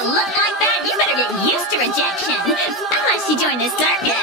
a look like that, you better get used to rejection. Unless you join this circus.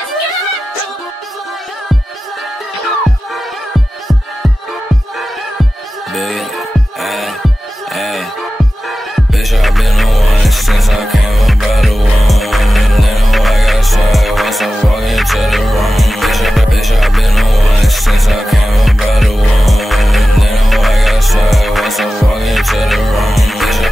Big, hey,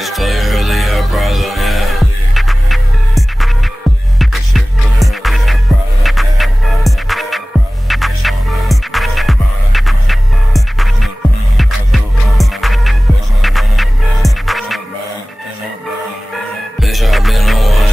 just clearly early, problem, yeah.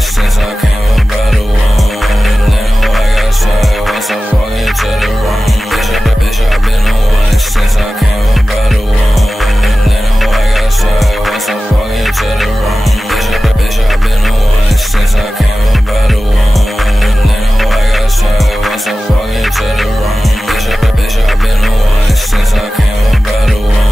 Since I came up by the one, then I got shot once I walk into the room.